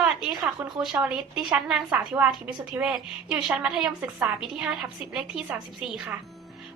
สวัสดีค่ะคุณครูชาวลิตดิฉันนางสาวทิวาทิพิสุทธิเวชอยู่ชั้นมัธยมศึกษาปีที่5ทับ10 เลขที่ 34 ค่ะ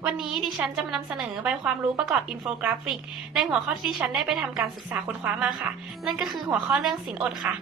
วันนี้ดิฉันจะมานำเสนอใบความรู้ประกอบอินโฟกราฟิก ในหัวข้อที่ดิฉันได้ไปทำการศึกษาค้นคว้ามาค่ะ นั่นก็คือหัวข้อเรื่องศีลอดค่ะ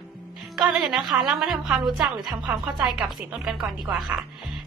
ก่อนอื่นนะคะ เรามาทำความรู้จักหรือทำความเข้าใจกับศีลอดกันก่อนดีกว่าค่ะ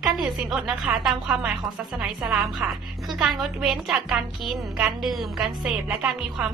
การถือศีลอดนะคะ ตามความหมายของศาสนาอิสลามค่ะ คือการงดเว้นจากการกิน การดื่ม การเสพ และการมีความ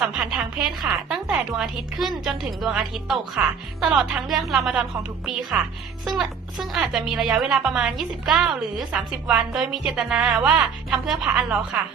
สัมพันธ์ทางเพศค่ะ ตั้งแต่ดวงอาทิตย์ขึ้นจนถึงดวงอาทิตย์ตกค่ะ ตลอดทั้งเดือนรอมฎอนของทุกปีค่ะ ซึ่งซึ่งอาจจะมีระยะเวลาประมาณ 29 หรือ 30 วัน โดยมีเจตนาว่าทำเพื่อพระอัลลอฮ์ค่ะ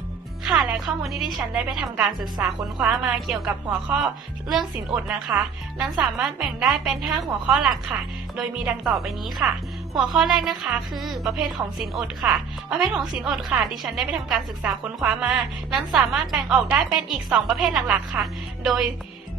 ค่ะและข้อมูลที่ดิฉันได้ไปทำการศึกษาค้นคว้ามาเกี่ยวกับหัวข้อเรื่องศีลอดนะคะ นั้นสามารถแบ่งได้เป็น 5 หัวข้อหลักค่ะ โดยมีดังต่อไปนี้ค่ะ หัวข้อแรกนะคะคือประเภทของศีลอดค่ะ ประเภทของศีลอดค่ะ ดิฉันได้ไปทำการศึกษาค้นคว้ามา นั้นสามารถแบ่งออกได้เป็นอีก 2 ประเภทหลักๆค่ะ โดย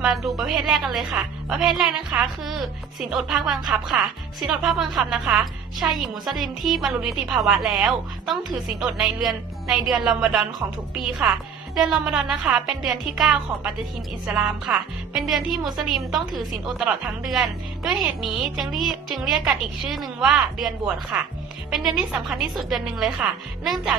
มาดูประเภทแรกกันเลยค่ะ ประเภทแรกนะคะ คือศีลอดภาคบังคับค่ะศีลอดภาคบังคับนะคะ ชายหญิงมุสลิมที่บรรลุนิติภาวะแล้ว ต้องถือศีลอดในเดือนในเดือนรอมฎอนของทุกปีค่ะ เดือนรอมฎอนนะคะ เป็นเดือนที่ 9 ของปฏิทินอิสลามค่ะ เป็นเดือนที่มุสลิมต้องถือศีลอดตลอดทั้งเดือน ด้วยเหตุนี้จึงเรียกจึงเรียกกันอีกชื่อหนึ่งว่าเดือนบวชค่ะ เป็นเดือนที่สำคัญที่สุดเดือนหนึ่งเลยค่ะ เนื่องจาก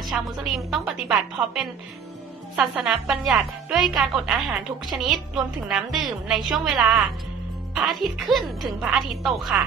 ชาวมุสลิมต้องปฏิบัติเพราะเป็นศาสนาบัญญัติด้วยการอดอาหารทุกชนิด รวมถึงน้ำดื่มในช่วงเวลา พระอาทิตย์ขึ้นถึงพระอาทิตย์ตกค่ะ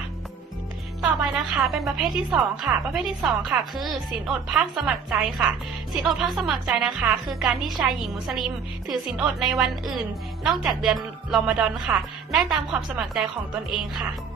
ต่อไปนะคะเป็นประเภทที่ 2 ค่ะ ประเภทที่ 2 ค่ะ คือสินอดภาคสมัครใจค่ะสินอดภาคสมัครใจนะคะ คือการที่ชายหญิงมุสลิม ถือสินอดในวันอื่น นอกจากเดือนรอมฎอนค่ะ ได้ตามความสมัครใจของตนเองค่ะ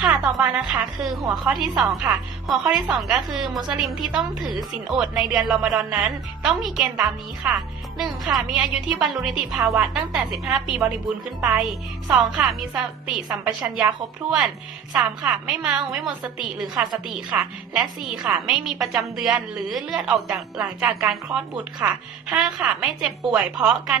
ค่ะต่อมานะคะคือหัวข้อที่ 2 ค่ะ หัวข้อที่ 2 ก็คือมุสลิมที่ต้องถือศีลอดในเดือนรอมฎอนนั้น ต้องมีเกณฑ์ตามนี้ค่ะ 1. ค่ะ มีอายุที่บรรลุนิติภาวะตั้งแต่ 15 ปีบริบูรณ์ขึ้นไป 2. ค่ะ มีสติสัมปชัญญะครบถ้วน 3. ค่ะ ไม่เมาไม่หมดสติหรือขาดสติค่ะ และ 4. ค่ะ ไม่มีประจำเดือนหรือเลือดออกจากหลังจากการคลอดบุตรค่ะ 5. ค่ะ ไม่เจ็บป่วย เพราะการ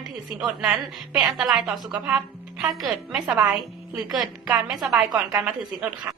ถือศีลอดนั้น เป็นอันตรายต่อสุขภาพถ้าเกิดไม่สบาย หรือเกิดการไม่สบายก่อนการมาถือศีลอดค่ะ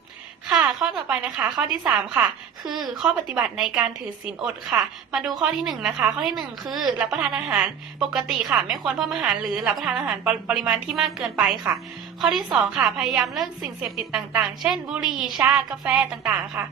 ค่ะ ข้อต่อไปนะคะ ข้อที่ 3 ค่ะ คือข้อปฏิบัติในการถือศีลอดค่ะ มาดูข้อที่ 1 นะคะ ข้อที่ 1 คือรับประทานอาหารปกติค่ะ ไม่ควรเพิ่มอาหารหรือรับประทานอาหารปรปริมาณที่มากเกินไปค่ะ ข้อที่ 2 ค่ะ พยายามเลิกสิ่งเสพติดต่างๆ เช่น บุหรี่ชากาแฟต่างๆ ค่ะ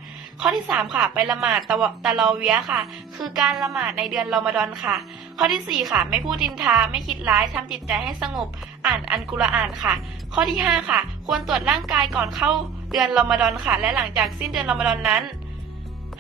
ข้อที่ 3 ค่ะ ไปละหมาดตะวะตะลอเวียค่ะ คือการละหมาดในเดือนรอมฎอนค่ะ ข้อที่ 4 ค่ะ ไม่พูดดินทาไม่คิดร้ายทำจิตใจให้สงบ อ่านอันกุรอานค่ะ ข้อที่ 5 ค่ะ ควรตรวจร่างกายก่อนเข้าเดือนรอมฎอนค่ะ และหลังจากสิ้นเดือนรอมฎอนนั้น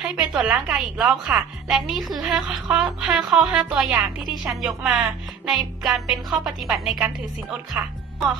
ให้ไปตรวจร่างกายอีกรอบค่ะ และนี่คือ 5 ข้อ 5 ข้อ 5 ตัวอย่างที่ที่ฉันยกมา ในการเป็นข้อปฏิบัติในการถือศีลอดค่ะ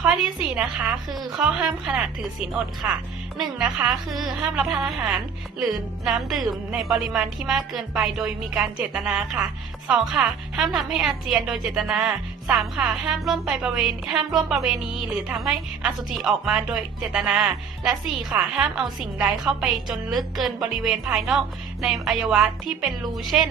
ข้อทีสี่4 นะคะ คือข้อห้ามขณะถือศีลอดค่ะ 1. นะคะ คือห้ามรับประทานอาหาร หรือน้ำดื่มในปริมาณที่มากเกินไปโดยมีการเจตนาค่ะ 2. ค่ะ ห้ามทำให้อาเจียนโดยเจตนา 3. ค่ะ ห้ามร่วมไปประเวณห้ามร่วมประเวณี หรือทำให้อสุจิออกมาโดยเจตนา และ 4. ค่ะ ห้ามเอาสิ่งใดเข้าไปจนลึกเกินบริเวณภายนอก ในอวัยวะที่เป็นรูเช่น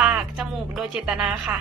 ปาก จมูก โดยเจตนาค่ะ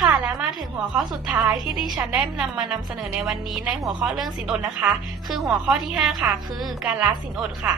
ค่ะและมาถึงหัวข้อสุดท้ายที่ดิฉันได้นำมานำเสนอในวันนี้ในหัวข้อเรื่องสินอดนะคะ คือหัวข้อที่ 5 ค่ะ คือการละสินอดค่ะ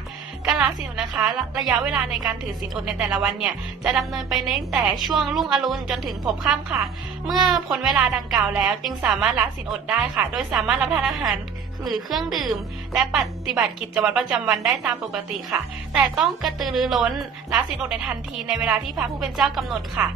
การละสินอดนะคะ ระยะเวลาในการถือสินอดในแต่ละวันเนี่ยจะดำเนินไปในตั้งแต่ช่วงรุ่งอรุณจนถึงพบค่ำค่ะ เมื่อพ้นเวลาดังกล่าวแล้ว จึงสามารถละสินอดได้ค่ะ โดยสามารถรับทานอาหารหรือเครื่องดื่ม และปฏิบัติกิจวัตรประจำวันได้ตามปกติค่ะ แต่ต้องกระตือรือร้นละสินอดในทันทีในเวลาที่พระผู้เป็นเจ้ากำหนดค่ะ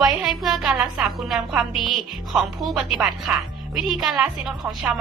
ไว้ให้เพื่อการรักษาคุณงามความดีของผู้ปฏิบัติค่ะ วิธีการละศีลอดของชาว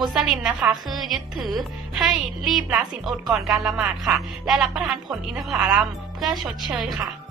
มุสลิมนะคะ คือยึดถือให้รีบละศีลอดก่อนการละหมาดค่ะ และรับประทานผลอินทผลัมเพื่อชดเชยค่ะ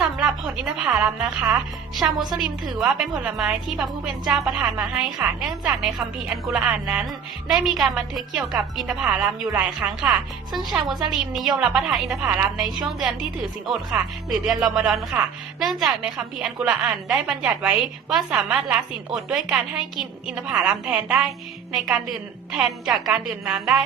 สำหรับผลอินทผลัมนะคะ ชาวมุสลิมถือว่าเป็นผลไม้ที่พระผู้เป็นเจ้าประทานมาให้ค่ะ เนื่องจากในคัมภีร์อันกุรอานนั้น ได้มีการบันทึกเกี่ยวกับอินทผลัมอยู่หลายครั้งค่ะ ซึ่งชาวมุสลิมนิยมรับประทานอินทผลัมในช่วงเดือนที่ถือศีลอดค่ะ หรือเดือนรอมฎอนค่ะ เนื่องจากในคัมภีร์อันกุรอานได้บัญญัติไว้ว่าสามารถละศีลอดด้วยการให้กินอินทผลัมแทนได้ ในการดื่มแทนจากการดื่มน้ำได้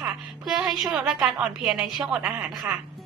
ค่ะ เพื่อให้ช่วยลดอาการอ่อนเพลียในช่วงอดอาหารค่ะ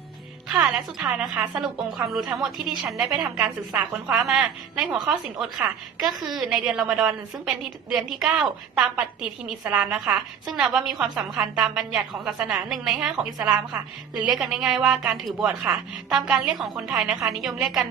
ค่ะและสุดท้ายนะคะ สรุปองค์ความรู้ทั้งหมดที่ดิฉันได้ไปทำการศึกษาค้นคว้ามา ในหัวข้อสินอดค่ะ ก็คือในเดือนรอมฎอนซึ่งเป็นที่เดือนที่ 9 ตามปฏิทินอิสลามนะคะ ซึ่งนับว่ามีความสำคัญตามบัญญัติของศาสนาหนึ่งในห้าของอิสลามค่ะ หรือเรียกกันง่ายๆว่าการถือบวชค่ะ ตามการเรียกของคนไทยนะคะ นิยมเรียกกัน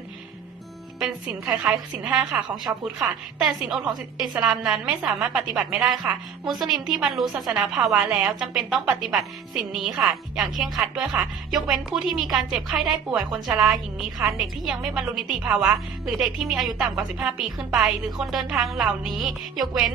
เป็นศีลคล้ายๆศีลห้าค่ะของชาวพุทธค่ะ แต่ศีลอดของอิสลามนั้นไม่สามารถปฏิบัติไม่ได้ค่ะ มุสลิมที่บรรลุศาสนาภาวะแล้วจำเป็นต้องปฏิบัติศีลนี้ค่ะ อย่างเคร่งครัดด้วยค่ะ ยกเว้นผู้ที่มีการเจ็บไข้ได้ป่วยคนชราหญิงมีครรภ์เด็กที่ยังไม่บรรลุนิติภาวะ หรือเด็กที่มีอายุต่ำกว่า 15 ปีขึ้นไป หรือคนเดินทางเหล่านี้ ยกเว้น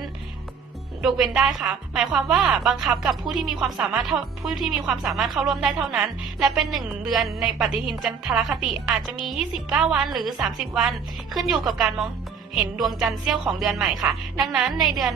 ยกเว้นได้ค่ะ หมายความว่าบังคับกับผู้ที่มีความสามารถเท่าผู้ที่มีความสามารถเข้าร่วมได้เท่านั้น และเป็นหนึ่งเดือนในปฏิทินจันทรคติอาจจะมี 29 วันหรือ 30 วัน ขึ้นอยู่กับการมองเห็นดวงจันทร์เสี้ยวของเดือนใหม่ค่ะ ดังนั้นในเดือน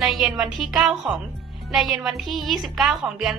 ในเย็นวันที่ 9 ของในเย็นวันที่ 29 ของเดือน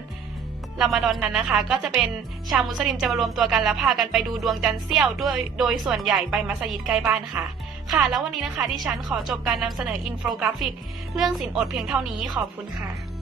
รอมฎอนนั้นนะคะ ก็จะเป็นชาวมุสลิมจะมารวมตัวกันแล้วพากันไปดูดวงจันทร์เสี้ยวด้วยโดยส่วนใหญ่ไปมัสยิดใกล้บ้านค่ะ ค่ะ แล้ววันนี้นะคะดิฉันขอจบการนำเสนออินโฟกราฟิก เรื่องสินอดเพียงเท่านี้ขอบคุณค่ะ